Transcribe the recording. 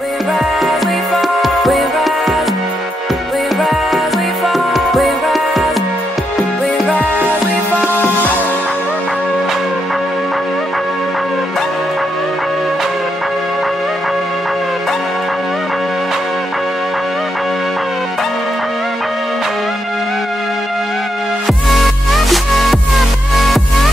We ride.